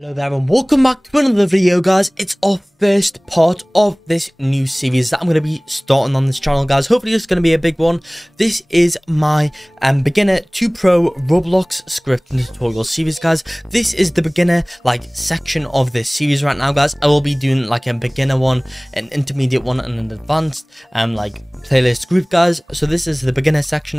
Hello there and welcome back to another video guys. It's our first part of this new series that I'm going to be starting on this channel guys. Hopefully it's going to be a big one. This is my um, beginner to pro Roblox script tutorial series guys. This is the beginner like section of this series right now guys. I will be doing like a beginner one, an intermediate one and an advanced um, like playlist group guys. So this is the beginner section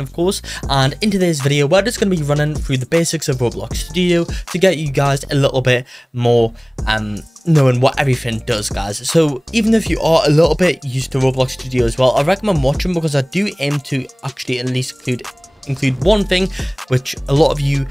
of course and into this video we're just going to be running through the basics of Roblox Studio to get you guys a little bit more um knowing what everything does guys. So even if you are a little bit used to roblox studio as well i recommend watching because i do aim to actually at least include include one thing which a lot of you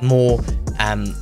more um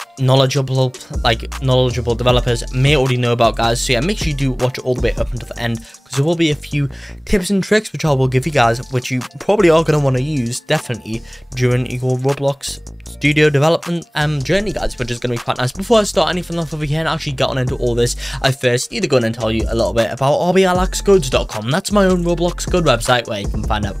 knowledgeable like knowledgeable developers may already know about guys. So yeah make sure you do watch it all the way up until the end because there will be a few tips and tricks which i will give you guys which you probably are going to want to use definitely during your roblox studio development um journey guys which is going to be quite nice. Before i start anything off over here and actually get on into all this i first need to go and tell you a little bit about rblxcodes.com that's my own roblox code website where you can find out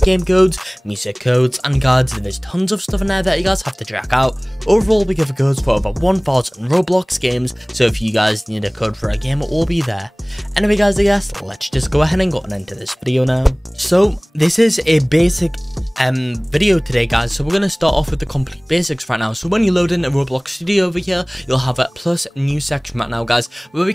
game codes music codes and guides and there's tons of stuff in there that you guys have to check out. Overall we give codes for over 1000 Roblox games, so if you guys need a code for a game, it will be there. Anyway guys, I guess, let's just go ahead and gotten into this video now. So, this is a basic um, video today guys, so we're going to start off with the complete basics right now. So when you load in a Roblox Studio over here, you'll have a plus new section right now guys, where we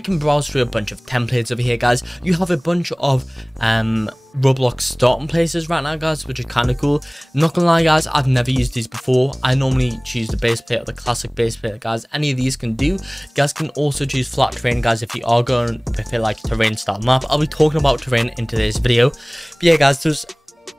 can browse through a bunch of templates over here guys. You have a bunch of um, Roblox starting places right now, guys, which is kind of cool. not gonna lie, guys, I've never used these before. I normally choose the base plate or the classic base plate, guys. Any of these can do. You guys can also choose flat terrain, guys, if you are going with it like terrain style map. I'll be talking about terrain into this video. But yeah, guys, there's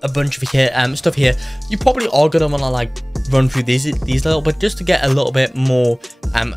a bunch of here um stuff here. You probably are gonna wanna like run through these these little, but just to get a little bit more um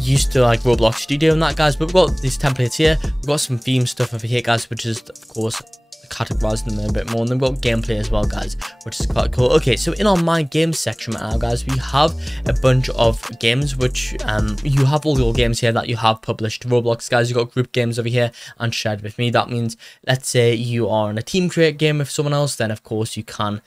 used to like Roblox Studio and that guys but we've got these templates here we've got some theme stuff over here guys which is of course categorize them a bit more and then we've got gameplay as well guys which is quite cool. Okay so in our my games section right now guys we have a bunch of games which um you have all your games here that you have published. Roblox guys you've got group games over here and shared with me. That means let's say you are in a team create game with someone else then of course you can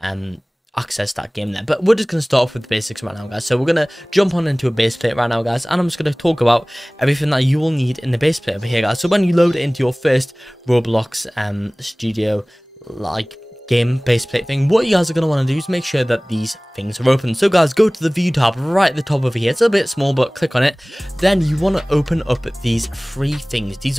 um access that game there. But we're just going to start off with the basics right now, guys. So we're going to jump on into a base plate right now, guys. And I'm just going to talk about everything that you will need in the base plate over here, guys. So when you load it into your first Roblox um, studio, like game base plate thing, what you guys are going to want to do is make sure that these things are open. So guys, go to the view tab right at the top over here. It's a bit small, but click on it. Then you want to open up these three things. These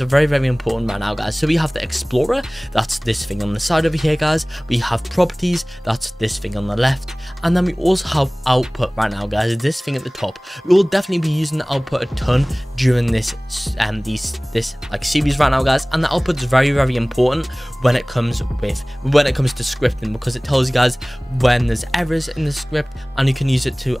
are very, very important right now, guys. So we have the Explorer. That's this thing on the side over here, guys. We have Properties. That's this thing on the left. And then we also have Output right now, guys. This thing at the top. We will definitely be using the Output a ton during this um these this like series right now, guys. And the Output is very, very important when it comes with when it comes to scripting because it tells you guys when there's errors in the script and you can use it to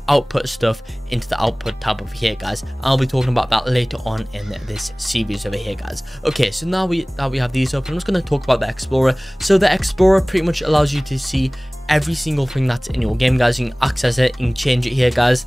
output stuff into the output tab over here guys. I'll be talking about that later on in this series over here guys. Okay so now we that we have these open i'm just going to talk about the explorer. So the explorer pretty much allows you to see every single thing that's in your game guys. You can access it you can change it here guys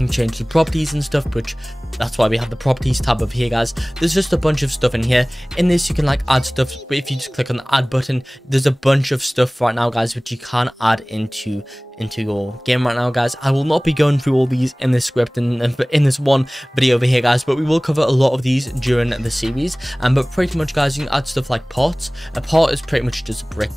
can change the properties and stuff which that's why we have the properties tab over here guys. There's just a bunch of stuff in here. In this you can like add stuff but if you just click on the add button there's a bunch of stuff right now guys which you can add into into your game right now guys. I will not be going through all these in this script and in this one video over here guys but we will cover a lot of these during the series. Um but pretty much guys you can add stuff like parts a part is pretty much just a brick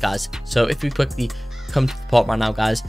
guys. So if we quickly come to the part right now guys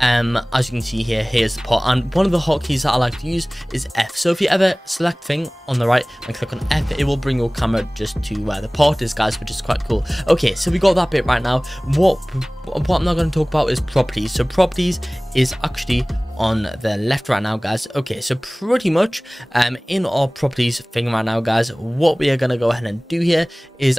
um as you can see here here's the part. And one of the hotkeys that i like to use is f. So if you ever select thing on the right and click on f it will bring your camera just to where the part is guys which is quite cool. Okay so we got that bit right now. What what i'm not going to talk about is properties. So properties is actually on the left right now guys. Okay so pretty much um in our properties thing right now guys what we are going to go ahead and do here is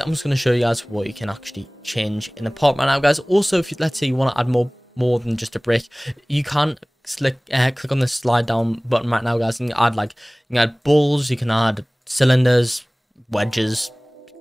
i'm just going to show you guys what you can actually change in the part right now guys. Also if you let's say you want to add more more than just a brick. You can slick, uh, click on the slide down button right now, guys, and add like you can add balls, you can add cylinders, wedges,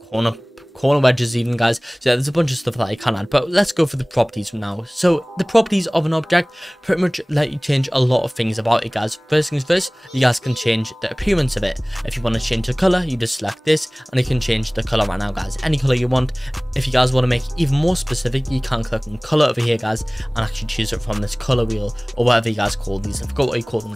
corner corner wedges even guys so yeah, there's a bunch of stuff that I can add but let's go for the properties now. So the properties of an object pretty much let you change a lot of things about it guys. First things first you guys can change the appearance of it. If you want to change the color you just select this and you can change the color right now guys. Any color you want. If you guys want to make even more specific you can click on color over here guys and actually choose it from this color wheel or whatever you guys call these. I forgot what you call them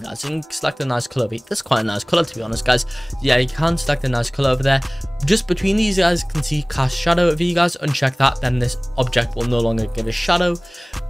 guys. You can select a nice color that's quite a nice color to be honest guys. Yeah you can select a nice color over there. Just between these guys you can see cast shadow if you guys uncheck that then this object will no longer give a shadow.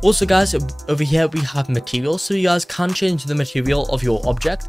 Also guys over here we have materials so you guys can change the material of your object.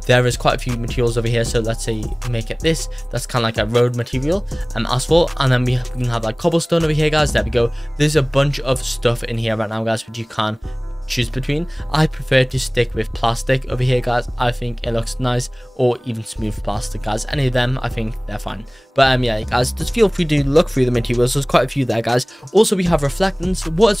There is quite a few materials over here so let's say make it this. That's kind of like a road material and asphalt and then we, we can have like cobblestone over here guys. There we go. There's a bunch of stuff in here right now guys which you can choose between. I prefer to stick with plastic over here guys. I think it looks nice or even smooth plastic guys. Any of them i think they're fine. But um yeah guys just feel free to look through the materials. There's quite a few there guys. Also we have reflectance what is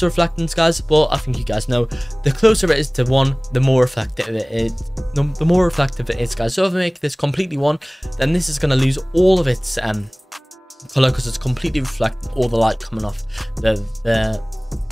reflectance guys? Well i think you guys know. The closer it is to one the more reflective it is the more reflective it is guys. So if i make this completely one then this is going to lose all of its um color because it's completely reflecting all the light coming off the the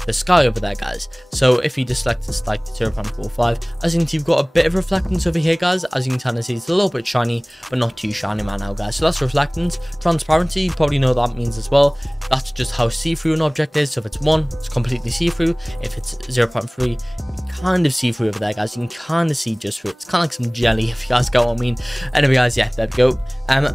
the sky over there guys. So if you just select this like 0.45 as you can see you've got a bit of reflectance over here guys. As you can kind of see it's a little bit shiny but not too shiny right now guys. So that's reflectance. Transparency you probably know that means as well. That's just how see-through an object is. So if it's one it's completely see-through. If it's 0.3 kind of see-through over there guys. You can kind of see just through. It's kind of like some jelly if you guys get what i mean. Anyway guys yeah there we go. Um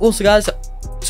also guys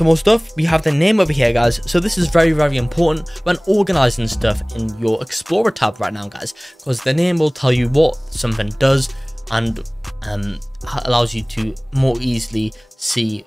some more stuff. We have the name over here guys. So this is very very important when organizing stuff in your explorer tab right now guys because the name will tell you what something does and um, allows you to more easily see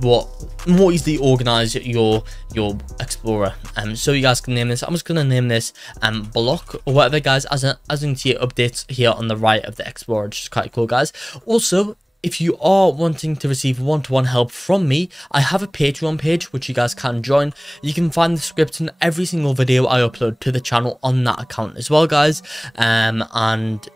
what more easily organize your your explorer. Um so you guys can name this. I'm just gonna name this um block or whatever guys as a, as you can see it updates here on the right of the explorer which is quite cool guys. Also if you are wanting to receive one-to-one -one help from me, I have a Patreon page which you guys can join. You can find the script in every single video I upload to the channel on that account as well, guys. Um, and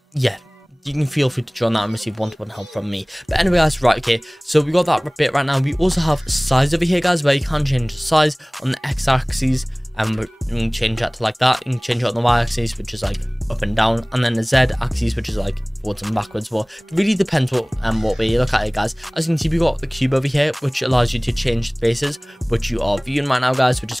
yeah, you can feel free to join that and receive one-to-one -one help from me. But anyway, guys, right, okay, so we got that bit right now. We also have size over here, guys, where you can change size on the x-axis and we can change that to like that. You can change it on the y-axis, which is like up and down, and then the z-axis, which is like forwards and backwards. It really depends what um what way you look at it, guys. As you can see, we got the cube over here, which allows you to change the faces, which you are viewing right now, guys, which is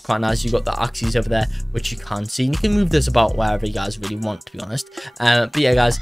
quite nice. You got the axes over there, which you can see, and you can move this about wherever you guys really want, to be honest. Uh, but yeah, guys,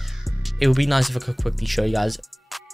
it would be nice if I could quickly show you guys.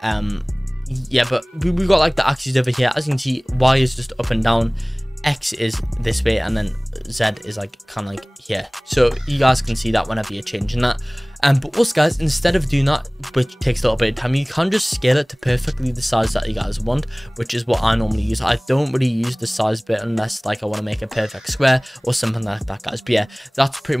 Um, yeah, but we, we got like the axes over here. As you can see, y is just up and down X is this way and then Z is like kind of like here. So you guys can see that whenever you're changing that. Um, but also guys, instead of doing that, which takes a little bit of time, you can just scale it to perfectly the size that you guys want, which is what I normally use. I don't really use the size bit unless like I want to make a perfect square or something like that, guys. But yeah, that's pretty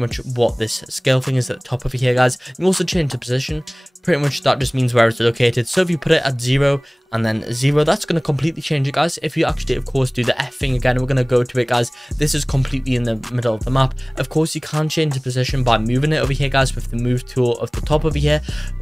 much what this scale thing is at the top of here, guys. You also change the position. Pretty much that just means where it's located. So if you put it at zero and then zero, that's going to completely change it, guys. If you actually, of course, do the F thing again, we're going to go to it, guys. This is completely in the middle of the map. Of course, you can change the position by moving it over here, guys, with the move tool of the top over here.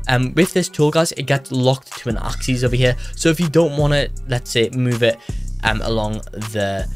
Um, with this tool, guys, it gets locked to an axis over here. So if you don't want to, let's say, move it um, along the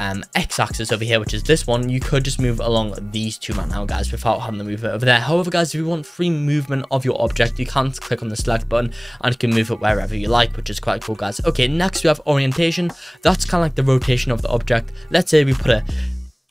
um, x-axis over here, which is this one, you could just move along these two right now, guys, without having to move it over there. However, guys, if you want free movement of your object, you can click on the select button and you can move it wherever you like, which is quite cool, guys. Okay, next we have orientation. That's kind of like the rotation of the object. Let's say we put a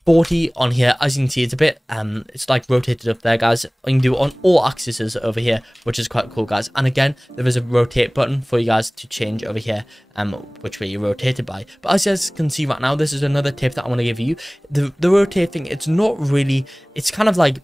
40 on here. As you can see it's a bit um it's like rotated up there guys. You can do it on all axes over here which is quite cool guys. And again there is a rotate button for you guys to change over here um which way you rotate it by. But as you guys can see right now this is another tip that i want to give you. The the rotate thing it's not really it's kind of like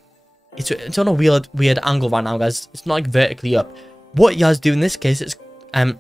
it's it's on a weird weird angle right now guys. It's not like vertically up. What you guys do in this case is um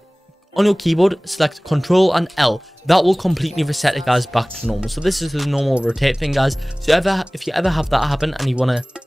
on your keyboard, select Control and L. That will completely reset it, guys, back to normal. So this is the normal rotate thing, guys. So ever, if you ever have that happen and you want to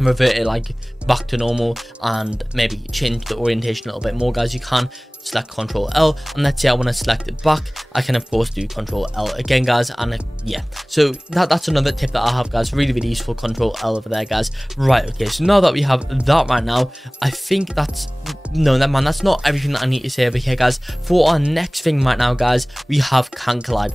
revert it like back to normal and maybe change the orientation a little bit more guys you can select Control L, and let's say I want to select it back, I can of course do Control L again, guys, and yeah. So that that's another tip that I have, guys. Really, really useful Control L over there, guys. Right, okay. So now that we have that right now, I think that's no, that man, that's not everything that I need to say over here, guys. For our next thing right now, guys, we have Can Collide.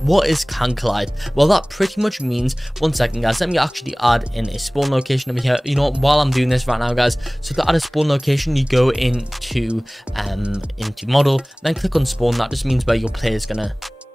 What is Can Collide? Well, that pretty much means one second, guys. Let me actually add in a spawn location over here. You know, while I'm doing this right now, guys. Guys so to add a spawn location, you go into um into model, then click on spawn. That just means where your player is gonna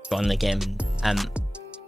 join the game and um,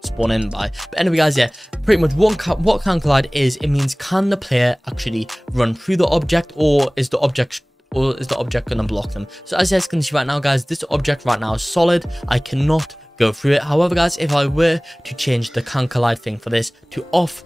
spawn in by. But anyway, guys, yeah, pretty much what can, what can collide is it means can the player actually run through the object or is the object or is the object going to block them so as you guys can see right now guys this object right now is solid i cannot go through it however guys if i were to change the can collide thing for this to off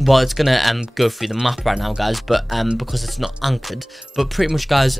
well it's gonna um go through the map right now guys but um because it's not anchored. But pretty much guys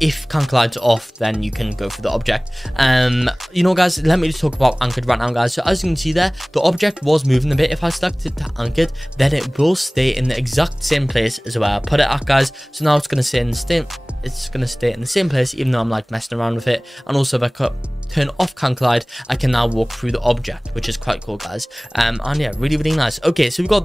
if collide's off then you can go for the object. Um you know guys let me just talk about anchored right now guys. So as you can see there the object was moving a bit. If i select it to anchored then it will stay in the exact same place as where i put it at guys. So now it's to stay in the same it's to stay in the same place even though i'm like messing around with it. And also if i cut turn off can collide i can now walk through the object which is quite cool guys. Um and yeah really really nice. Okay so we've got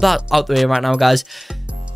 that out the way right now guys.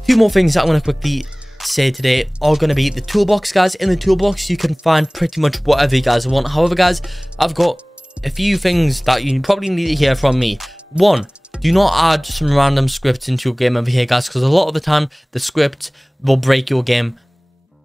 Few more things that i want to quickly say today are going to be the toolbox guys. In the toolbox you can find pretty much whatever you guys want. However guys i've got a few things that you probably need to hear from me. One do not add some random scripts into your game over here guys because a lot of the time the script will break your game.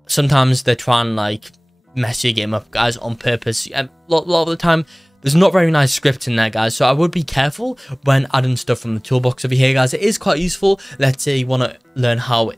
Sometimes they try and like mess your game up guys on purpose. A lot, lot of the time there's not very nice scripts in there, guys, so I would be careful when adding stuff from the toolbox over here, guys. It is quite useful. Let's say you want to learn how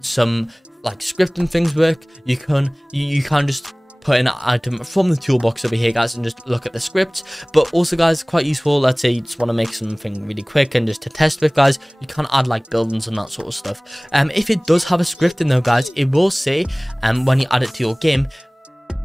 some like scripting things work, you can you, you can just put an item from the toolbox over here guys and just look at the script. But also guys quite useful. Let's say you just want to make something really quick and just to test with guys you can add like buildings and that sort of stuff. Um if it does have a script in there guys it will say um when you add it to your game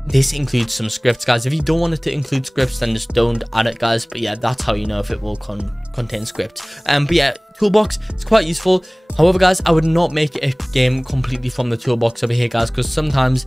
this includes some scripts guys. If you don't want it to include scripts then just don't add it guys. But yeah that's how you know if it will con contain scripts. Um but yeah toolbox it's quite useful. However guys i would not make a game completely from the toolbox over here guys because sometimes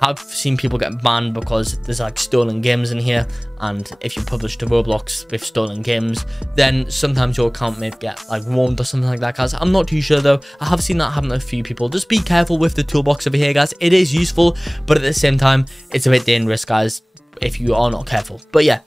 I've seen people get banned because there's like stolen games in here and if you publish to Roblox with stolen games then sometimes your account may get like warned or something like that guys. I'm not too sure though. I have seen that happen to a few people. Just be careful with the toolbox over here guys. It is useful but at the same time it's a bit dangerous guys if you are not careful. But yeah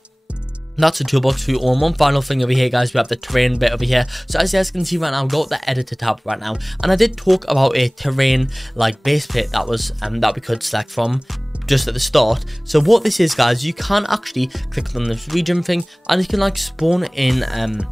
that's the toolbox for you all. One final thing over here, guys, we have the terrain bit over here. So as you guys can see right now, I've got the editor tab right now. And I did talk about a terrain like base plate that was um that we could select from just at the start. So what this is, guys, you can actually click on this region thing and you can like spawn in um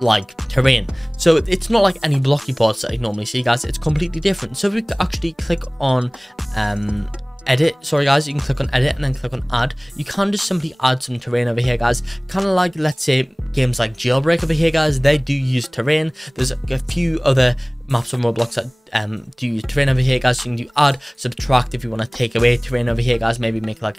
like terrain so it's not like any blocky parts that you normally see guys it's completely different so we could actually click on um edit. Sorry guys you can click on edit and then click on add. You can just simply add some terrain over here guys. Kind of like let's say games like jailbreak over here guys. They do use terrain. There's a few other maps on roblox that um do use terrain over here guys. So you can do add subtract if you want to take away terrain over here guys. Maybe make like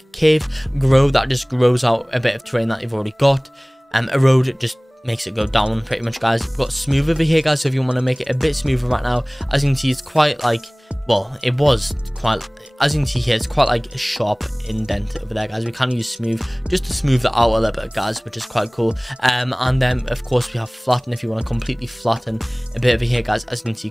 a cave grow. That just grows out a bit of terrain that you've already got. Um erode just makes it go down pretty much guys. We've got smooth over here guys so if you want to make it a bit smoother right now as you can see it's quite like well it was quite as you can see here it's quite like a sharp indent over there guys. We can use smooth just to smooth that out a little bit guys which is quite cool. Um and then of course we have flatten if you want to completely flatten a bit over here guys as you can see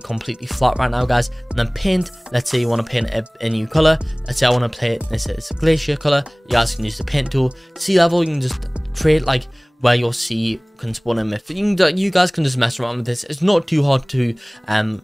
completely flat right now guys. And then paint let's say you want to paint a, a new color. Let's say i want to paint this is glacier color. You guys can use the paint tool. Sea level you can just create like where your sea can spawn a with you, can, you guys can just mess around with this. It's not too hard to um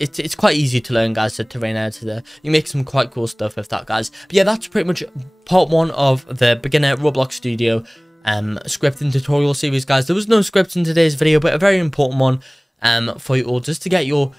it's it's quite easy to learn guys the terrain editor you make some quite cool stuff with that guys. But yeah that's pretty much part one of the beginner roblox studio um scripting tutorial series guys. There was no scripts in today's video but a very important one um for you all just to get your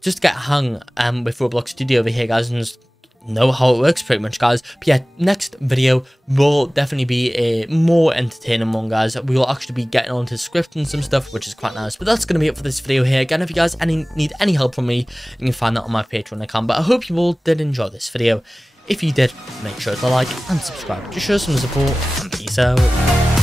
just get hung um with roblox studio over here guys and just know how it works pretty much guys. But yeah next video will definitely be a more entertaining one guys. We will actually be getting onto scripting some stuff which is quite nice. But that's going to be it for this video here. Again if you guys any need any help from me you can find that on my patreon account. But i hope you all did enjoy this video. If you did make sure to like and subscribe. To show some support. And peace out